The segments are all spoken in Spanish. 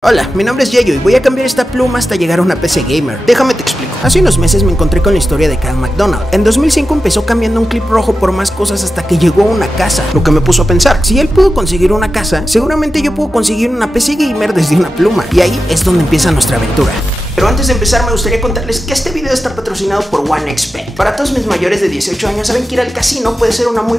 Hola, mi nombre es Yayo y voy a cambiar esta pluma hasta llegar a una PC gamer. Déjame te explico. Hace unos meses me encontré con la historia de Carl McDonald. En 2005 empezó cambiando un clip rojo por más cosas hasta que llegó a una casa, lo que me puso a pensar. Si él pudo conseguir una casa, seguramente yo puedo conseguir una PC gamer desde una pluma. Y ahí es donde empieza nuestra aventura. Pero antes de empezar me gustaría contarles que este video está patrocinado por OneXBet. Para todos mis mayores de 18 años saben que ir al casino puede ser una muy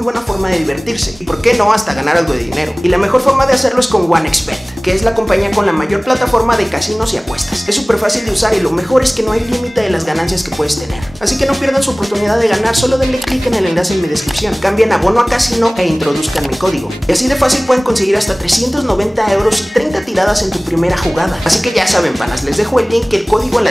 buena forma de divertirse. Y por qué no hasta ganar algo de dinero. Y la mejor forma de hacerlo es con OneXBet, que es la compañía con la mayor plataforma de casinos y apuestas. Es súper fácil de usar y lo mejor es que no hay límite de las ganancias que puedes tener. Así que no pierdan su oportunidad de ganar, solo denle clic en el enlace en mi descripción. Cambien abono a casino e introduzcan mi código. Y así de fácil pueden conseguir hasta 390 euros y 30 tiradas en tu primera jugada. Así que ya saben, panas, les dejo el link, el código en la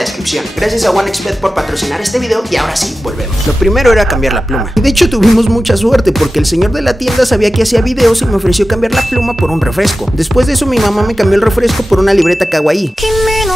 descripción. Gracias a OneXpert por patrocinar este video y ahora sí, volvemos. Lo primero era cambiar la pluma. Y de hecho tuvimos mucha suerte porque el señor de la tienda sabía que hacía videos y me ofreció cambiar la pluma por un refresco. Después de eso mi mamá me cambió el refresco por una libreta kawaii.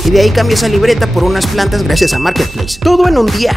Y de ahí cambié esa libreta por unas plantas gracias a Marketplace. Todo en un día.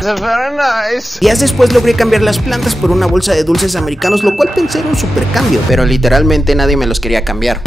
Días después logré cambiar las plantas por una bolsa de dulces americanos, lo cual pensé era un super cambio. Pero literalmente nadie me los quería cambiar.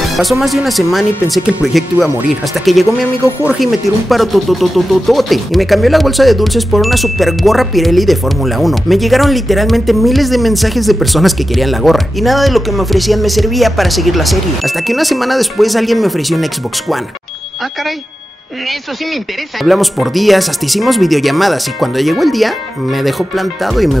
Pasó más de una semana y pensé que el proyecto iba a morir, hasta que llegó mi amigo Jorge y me tiró un paro tototototote y me cambió la bolsa de dulces por una super gorra Pirelli de Fórmula 1. Me llegaron literalmente miles de mensajes de personas que querían la gorra y nada de lo que me ofrecían me servía para seguir la serie, hasta que una semana después alguien me ofreció un Xbox One. Ah, caray. Eso sí me interesa. Hablamos por días, hasta hicimos videollamadas y cuando llegó el día me dejó plantado y me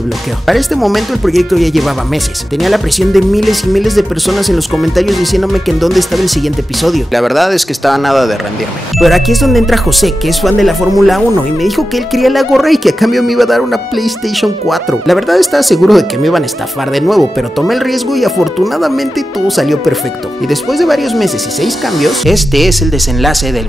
bloqueó. Para este momento el proyecto ya llevaba meses. Tenía la presión de miles y miles de personas en los comentarios diciéndome que en dónde estaba el siguiente episodio. La verdad es que estaba nada de rendirme. Pero aquí es donde entra José, que es fan de la Fórmula 1 y me dijo que él quería la gorra y que a cambio me iba a dar una PlayStation 4. La verdad estaba seguro de que me iban a estafar de nuevo, pero tomé el riesgo y afortunadamente todo salió perfecto. Y después de varios meses y seis cambios, este es el desenlace del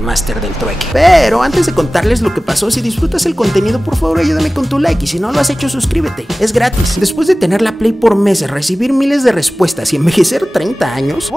Master del Trueque. Pero antes de contarles lo que pasó, si disfrutas el contenido, por favor ayúdame con tu like y si no lo has hecho, suscríbete. Es gratis. Después de tener la Play por meses, recibir miles de respuestas y envejecer 30 años,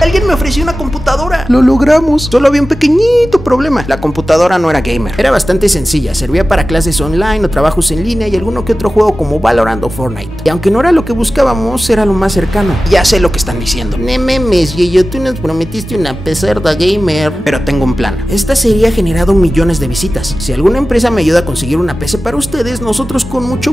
alguien me ofreció una computadora. Lo logramos. Solo había un pequeñito problema. La computadora no era gamer. Era bastante sencilla. Servía para clases online o trabajos en línea y alguno que otro juego como Valorant o Fortnite. Y aunque no era lo que buscábamos, era lo más cercano. Ya sé lo que están diciendo. Ne memes, yo tú nos prometiste una pecerda gamer. Pero tengo un plan. Esta serie ha generado millones de visitas. Si alguna empresa me ayuda a conseguir una PC para ustedes, nosotros con mucho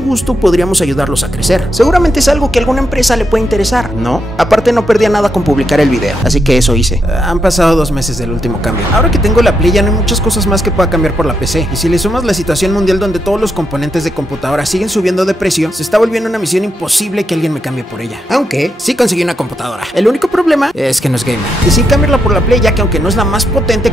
gusto podríamos ayudarlos a crecer. Seguramente es algo que a alguna empresa le puede interesar, ¿no? Aparte no perdía nada con publicar el video, así que eso hice. Han pasado dos meses del último cambio. Ahora que tengo la Play ya no hay muchas cosas más que pueda cambiar por la PC. Y si le sumas la situación mundial donde todos los componentes de computadora siguen subiendo de precio, se está volviendo una misión imposible que alguien me cambie por ella. Aunque sí conseguí una computadora. El único problema es que no es gamer. Y sí cambiarla por la Play ya que aunque no es la más potente,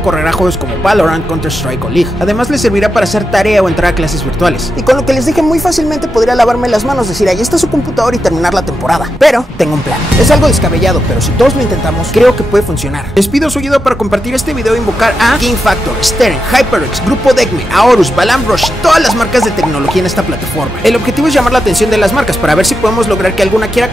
correrá juegos como Valorant, Counter-Strike o League. Además le servirá para hacer tarea o entrar a clases virtuales. Y con lo que les dije muy fácilmente podría lavarme las manos, decir ahí está su computadora y terminar la temporada. Pero tengo un plan. Es algo descabellado, pero si todos lo intentamos, creo que puede funcionar. Les pido su ayuda para compartir este video e invocar a Game Factor, Stern, HyperX, Grupo Degme, Aorus, Balam Rush, todas las marcas de tecnología en esta plataforma. El objetivo es llamar la atención de las marcas para ver si podemos lograr que alguna quiera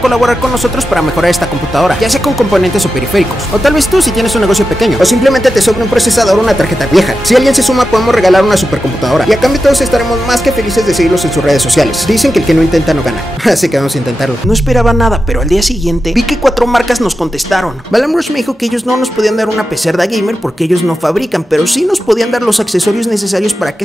colaborar con nosotros para mejorar esta computadora, ya sea con componentes o periféricos. O tal vez tú si tienes un negocio pequeño, o simplemente te sobra un procesador o una tarjeta vieja. Si alguien se suma podemos regalar una supercomputadora. Y a cambio todos estaremos más que felices de seguirlos en sus redes sociales. Dicen que el que no intenta no gana. Así que vamos a intentarlo. No esperaba nada, pero al día siguiente vi que cuatro marcas nos contestaron. Balamrush me dijo que ellos no nos podían dar una pecerda gamer porque ellos no fabrican, pero sí nos podían dar los accesorios necesarios para que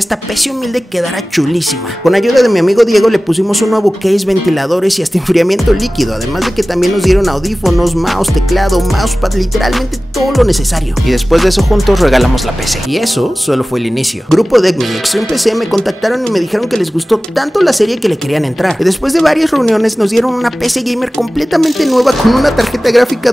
esta PC humilde quedara chulísima. Con ayuda de mi amigo Diego le pusimos un nuevo case, ventiladores y hasta enfriamiento líquido, además de que también nos dieron audífonos, mouse, teclado, mousepad, literalmente todo lo necesario. Y después de eso juntos regalamos la PC. Y eso solo fue el inicio. Grupo Degme y Extreme PC me contactaron y me dijeron que les gustó tanto la serie que le querían entrar. Y después de varias reuniones nos dieron una PC gamer completamente nueva con una tarjeta gráfica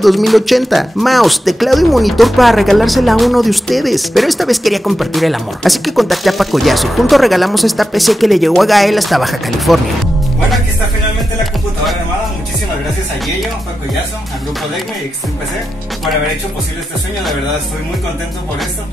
2080, mouse, teclado y monitor para regalársela a uno de ustedes. Pero esta vez quería compartir el amor. Así que contacté a Paco Yazo y juntos regalamos esta PC que le llegó a Gael hasta Baja California. Bueno, aquí está finalmente la computadora armada. Muchísimas gracias a Yeyo, Paco Yazo, al grupo Degme y Extreme PC por haber hecho posible este sueño. De verdad estoy muy contento por esto.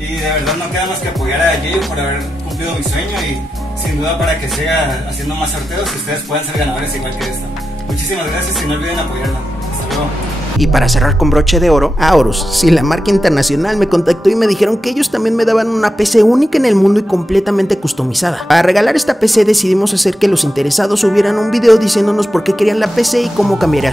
Y de verdad no queda más que apoyar a Yeyo por haber cumplido mi sueño y sin duda para que siga haciendo más sorteos y ustedes puedan ser ganadores igual que esto. Muchísimas gracias y no olviden apoyarla. Hasta luego. Y para cerrar con broche de oro, Aorus, si la marca internacional me contactó y me dijeron que ellos también me daban una PC única en el mundo y completamente customizada. Para regalar esta PC decidimos hacer que los interesados subieran un video diciéndonos por qué querían la PC y cómo cambiaría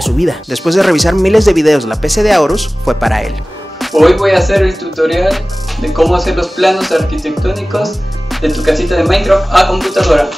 su vida. Después de revisar miles de videos, la PC de Aorus fue para él. Hoy voy a hacer el tutorial de cómo hacer los planos arquitectónicos de tu casita de Minecraft a computadora.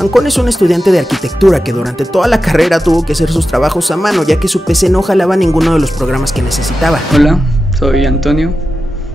Ancon es un estudiante de arquitectura que durante toda la carrera tuvo que hacer sus trabajos a mano ya que su PC no jalaba ninguno de los programas que necesitaba. Hola, soy Antonio.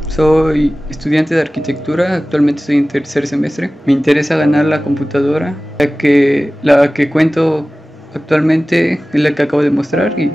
Soy estudiante de arquitectura, actualmente estoy en tercer semestre. Me interesa ganar la computadora, ya que la que cuento actualmente es la que acabo de mostrar y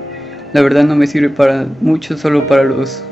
la verdad no me sirve para mucho, solo para los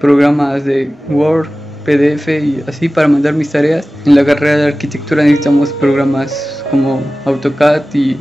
programas de Word, PDF y así para mandar mis tareas. En la carrera de arquitectura necesitamos programas como AutoCAD y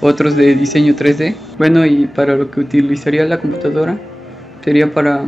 otros de diseño 3D. Bueno, y para lo que utilizaría la computadora sería para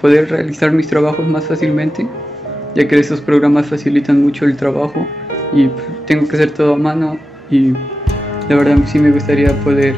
poder realizar mis trabajos más fácilmente, ya que esos programas facilitan mucho el trabajo y tengo que hacer todo a mano y la verdad sí me gustaría poder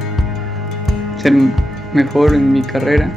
ser mejor en mi carrera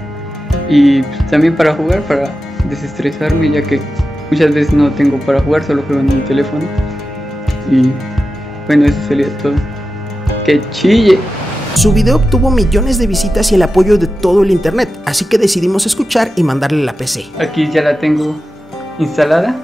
y también para jugar, para desestresarme, ya que muchas veces no tengo para jugar, solo juego en mi teléfono. Y bueno, eso sería todo. ¡Que chille! Su video obtuvo millones de visitas y el apoyo de todo el internet, así que decidimos escuchar y mandarle la PC. Aquí ya la tengo instalada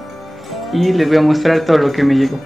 y les voy a mostrar todo lo que me llegó.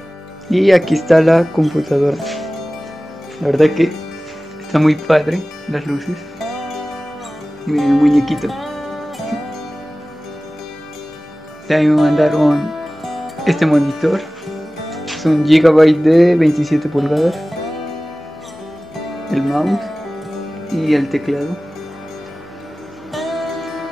Y aquí está la computadora. La verdad que está muy padre las luces. Mi muñequito. También me mandaron este monitor. Es un de 27 pulgadas. El mouse y el teclado.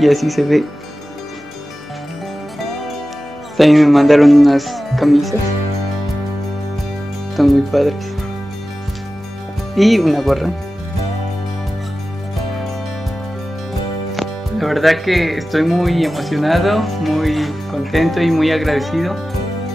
Y así se ve. También me mandaron unas camisas. Están muy padres. Y una gorra. La verdad que estoy muy emocionado, muy contento y muy agradecido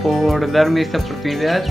por darme esta oportunidad.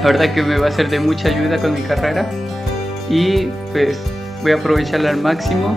La verdad que me va a ser de mucha ayuda con mi carrera y pues voy a aprovecharla al máximo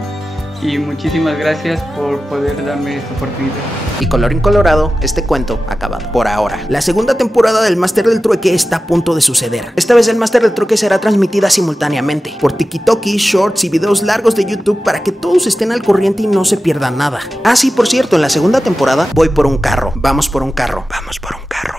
y muchísimas gracias por poder darme esta oportunidad. Y colorín colorado, este cuento acabado por ahora. La segunda temporada del Máster del Trueque está a punto de suceder. Esta vez el Máster del Trueque será transmitida simultáneamente por TikToki, Shorts y videos largos de YouTube para que todos estén al corriente y no se pierdan nada. Ah, sí, por cierto, en la segunda temporada voy por un carro. Vamos por un carro. Vamos por un carro.